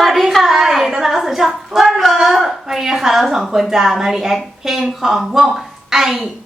วัสดีค่ะยินดีต้อนรับเข้าสู่ช่องวันเวิร์วันนี้นะคะเราสองคนจะมารีแอคเพลงของวงไอ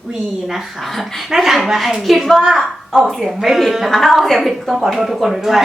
วีนะคะน่าจะอ่านว่าไอวีคิดว่าออกเสียงไม่ผิดนะคะ ถ้าออกเสียงผิดต้องขอโทษทุกคนด้วย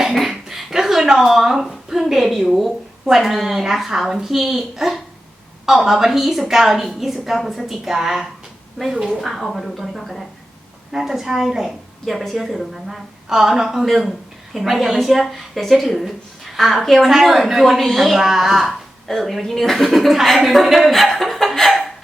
ก็คือน้องเพิ่งเดบิวต์วันนี้นะคะ วันที่เอ๊ะออกมาวันที่ 29แล้วดิ29พฤศจิกาไม่รู้อะออกมาดูตรงนี้ก่อนก็ได้ น่าจะใช่แหละอย่าไปเชื่อถือตรงนั้นมากอ๋อน้องเออหนึ่งเห็นไหมวันนี้อย่าไปเชื่ออย่าเชื่อถือ อะโอเควันที่หนึ่งคือวันนี้ธันวาเออวันนี้วันที่หนึ่งใช่หนึ่งที่หนึ่ง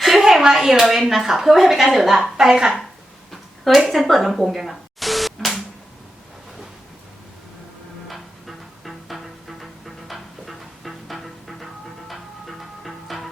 ชื่อเพลงว่า Eleven นะคะ เพื่อไม่ให้เป็นการเสียเวลาไปเลยค่ะ เฮ้ย ฉันเปิดลำโพงยังอะ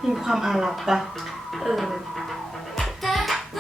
มีความอารับปะเออ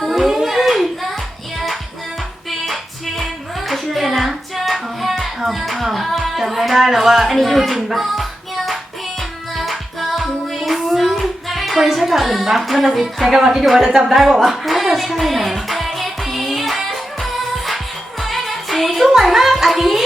อุ้ยเขาชื่ออะไรนะ อ้าวอ้าวจำไม่ได้แล้วว่าอันนี้ยูจินปะคนใช่กับอื่นปะนั่นน่ะสิฉันกำลังคิดอยู่ว่าจะจำได้ป่าวะน่าจะใช่นะอุ้ยสวยมากอันนี้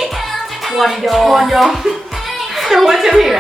วอนโยวอนยองจะพูดชื่อผิดไหม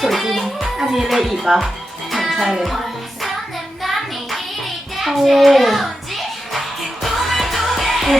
สวยจริง อันนี้เลยอีกปะเหมือนใช่เลย โอ้โห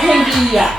เพลงดีอะ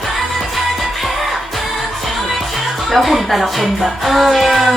แล้วหุ่นแต่ละคนแบบเออ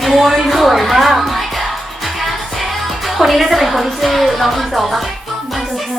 โอ้ยสวยมาก คนนี้น่าจะเป็นคนที่ชื่อน้องอินโซปะน่าจะใช่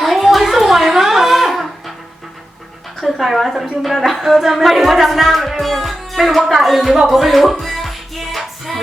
โอ้ยสวยมาก คือใครวะจำชื่อไม่ได้นะเออจำไม่หมายถึงได้ว่าจำหน้าไม่ได้ไม่รู้ว่ากาอื่นหรือเปล่าก็ไม่รู้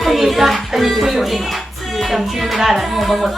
อันนี้ก็อันนี้คืออยู่จริงจำชื่อไม่ได้แล้วงงไปหมด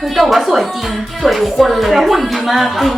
คือแต่ว่าสวยจริง สวยทุกคนเลยแล้วหุ่นดีมากอะจริง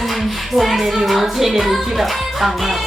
เป็นวงเดบิวต์เพลงเดบิวต์ที่แบบปังมาก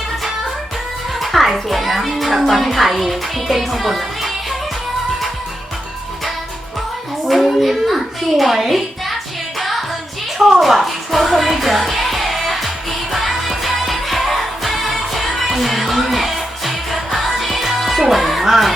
ถ่ายสวยนะแบบตอนที่ถ่ายอยู่ที่เต้นข้างบนอะโอ้ยสวย ชอบอะ ชอบคนนี้เยอะอืมสวยมาก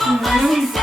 อืมส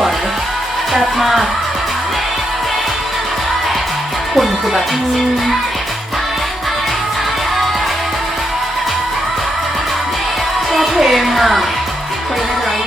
วยแซ่บมากคุณคือแบบอืมชอบเพลงอะคนนี้น่าจะร้อง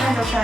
น่าจะใช่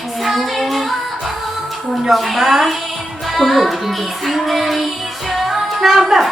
โอ้คุณยองบ้าคุณหนูจริงหน้าแบบ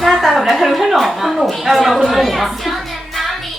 หน้าตาแบบน่าทะนุถนอมอะคุณหนูเออเราคุณหนูอะ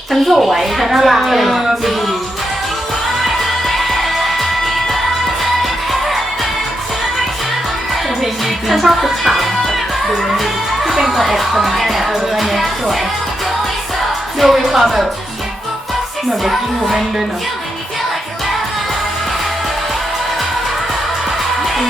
ๆฉันสวยฉันน่ารักเลยออดีเพลงดีจริฉันงชอบทุกฉากดูนี่ที่เป็นตัวเอกคนนี้เนี่ยเอออันเนี้ยสวยดูมีความแบบเหมือนเบกกิ้งโมเมนต์ด้วยเนาะอื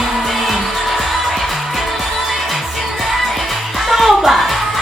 มชอบอะ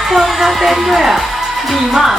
ชอบท่าเต้นด้วยอะดีมาก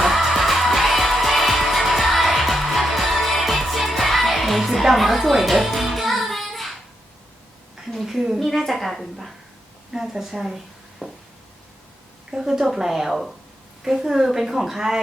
อะโอ้ยชุดดำก็สวยเลยอันนี้คือนี่น่าจะกาอื่นปะน่าจะใช่ ก็คือจบแล้ว ก็คือเป็นของค่าย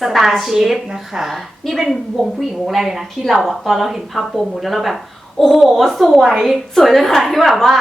สตาร์ชิพนะคะ นี่เป็นวงผู้หญิงวงแรกเลยนะ ที่เราอะตอนเราเห็นภาพโปรโมทแล้วเราแบบ โอ้โห สวย สวยจนขนาดที่แบบว่า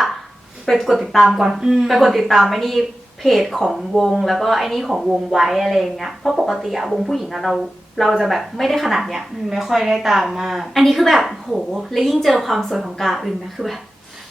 ไปกดติดตามก่อน อืม ไปกดติดตามไอ้นี่ เพจของวงแล้วก็ไอ้นี่ของวงไว้อะไรอย่างเงี้ยเพราะปกติอะวงผู้หญิงอะเราเราจะแบบไม่ได้ขนาดเนี้ยอืมไม่ค่อยได้ตามมาก อันนี้คือแบบโหแล้วยิ่งเจอความสวยของกาอื่นนะคือแบบ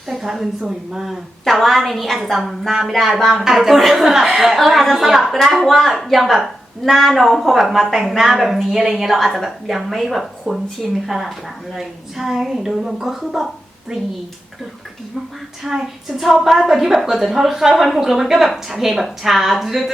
แต่การอื่นสวยมาก แต่ว่าในนี้อาจจะจำหน้าไม่ได้บ้างอาจจะสลับด้วยเอออาจจะสลับก็ได้เพราะว่ายังแบบหน้าน้องพอแบบมาแต่งหน้าแบบนี้อะไรเงี้ยเราอาจจะแบบยังไม่แบบคุ้นชินขนาดนั้นอะไรอย่างเงี้ยใช่โดยรวมก็คือแบบ ดีกระโดดคือดีมากใช่ ฉันชอบบ้านตอนที่แบบกดจะทอดเข้าทันถูกแล้วมันก็แบบเพลงแบบช้า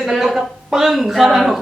แล้วก็ปึ้งเข้าทันถูก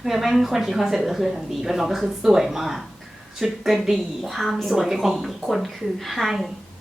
เมื่อแม่งคนคิดคอนเซ็ปต์ก็คือทำดีแล้วน้องก็คือสวยมาก ชุดก็ดี ๆ ความสวยของทุกคนคือให้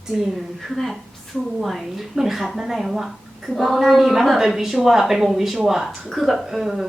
จริง คือแบบสวย เหมือนคัดมาแล้วอะคือเบ้าหน้าดีมากเหมือนเป็นวิชวลเป็นวงวิชวลคือแบบ เออ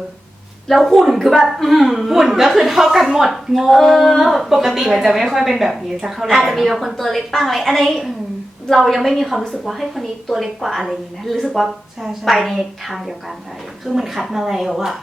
แล้วหุ่นคือแบบอืมหุ่นก็คือเท่ากันหมดงเองอปกติมันจะไม่ค่อยเป็นแบบนี้สักเท่าไหร่อาจจะมีบางคนตัวเล็กบ้างอะไรอันนี้อืมเรายังไม่มีความรู้สึกว่าให้ยคนนี้ตัวเล็กกว่าอะไรอย่างเงี้ยนะรู้สึกว่าใช่ใช่ไปในทางเดียวกันอะไรอย่างเงี้ยคือเหมือนคัดมาแล้วอะ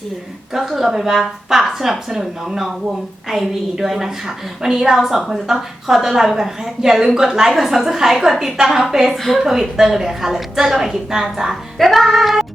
จริง ก็คือเอาเป็นว่าฝากสนับสนุนน้องๆวง IV ด้วยนะคะ อืม วันนี้เราสองคนจะต้องขอตัวลาไปก่อนนะคะอย่าลืมกดไลค์ กด subscribe กดติดตามทาง Facebook Twitter เลยนะคะแล้วเจอกันใหม่คลิปหน้าจ้า บ๊ายบาย